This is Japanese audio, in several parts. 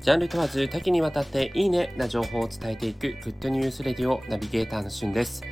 ジャンル問わず多岐にわたっていいねな情報を伝えていくグッドニュースレディオナビゲーターのしゅんです。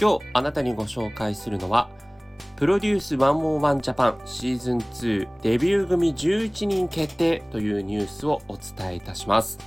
今日あなたにご紹介するのは、プロデュース101ジャパンシーズン2デビュー組11人決定というニュースをお伝えいたします。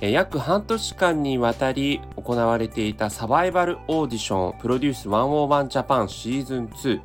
約半年間にわたり行われていたサバイバルオーディションプロデュース101ジャパンシーズン2、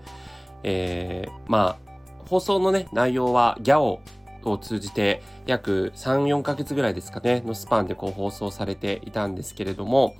えー、まあ放送のね内容はギャオを通じて約3、4ヶ月ぐらいですかね、のスパンでこう放送されていたんですけれども、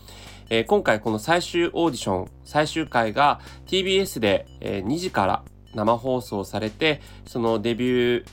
えー、今回この最終オーディション、最終回が TBS で、え、2時から生放送されて、そのデビュー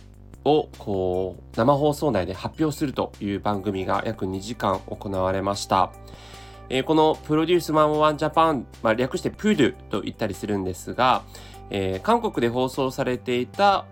をこう生放送内で発表するという番組が約2時間行われました。えー、このプロデュース101ジャパン、まあ、略してプードゥと言ったりするんですが、えー、韓国で放送されていた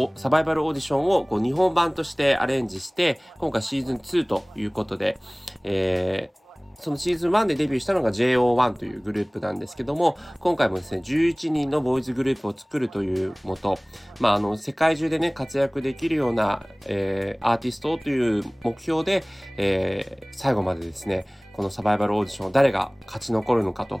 サバイバルオーディションをこう日本版としてアレンジして、今回シーズン2ということで、えー、そのシーズン1でデビューしたのが JO1 というグループなんですけども、今回もですね、11人のボーイズグループを作るというもと、まあ、あの、世界中でね、活躍できるような、えー、アーティストという目標で、えー、最後までですね、このサバイバルオーディションを誰が勝ち残るのかと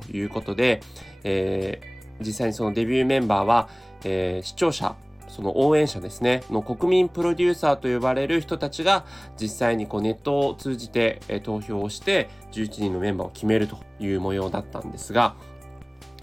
いうことで、えー、実際にそのデビューメンバーは、え、視聴者その応援者ですね、の国民プロデューサーと呼ばれる人たちが実際にこうネットを通じて、投票をして11人のメンバーを決めるという模様だったんですが、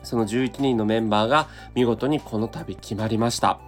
その11人のメンバーが見事にこの度決まりました。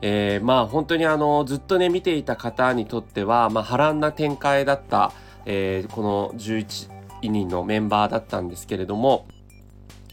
えー、まあ本当にあのずっとね見ていた方にとっては、まあ、波乱な展開だった、え、この11人のメンバーだったんですけれども、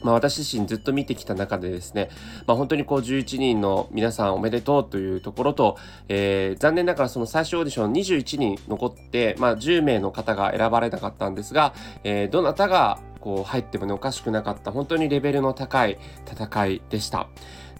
まあ、私自身ずっと見てきた中でですね、まあ、本当にこう11人の皆さんおめでとうというところと、えー、残念ながらその最終オーディション21人残って、まあ、10名の方が選ばれなかったんですが、えー、どなたがこう入ってもねおかしくなかった本当にレベルの高い戦いでした。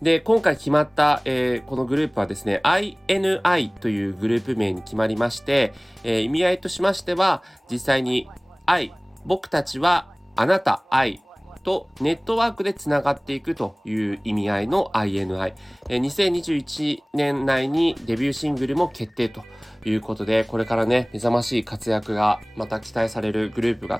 で、今回決まった、えー、このグループはですね、INI というグループ名に決まりまして、えー、意味合いとしましては、実際に愛、僕たちはあなた愛とネットワークでつながっていくという意味合いの INI。2021年内にデビューシングルも決定ということで、これからね、目覚ましい活躍がまた期待されるグループが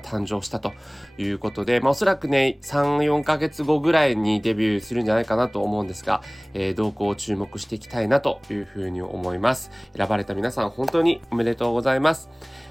誕生したということで、まあおそらくね、3、4ヶ月後ぐらいにデビューするんじゃないかなと思うんですが、えー、動向を注目していきたいなというふうに思います。選ばれた皆さん本当におめでとうございます。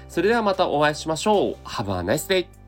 それではまたお会いしましょう。Have a nice day!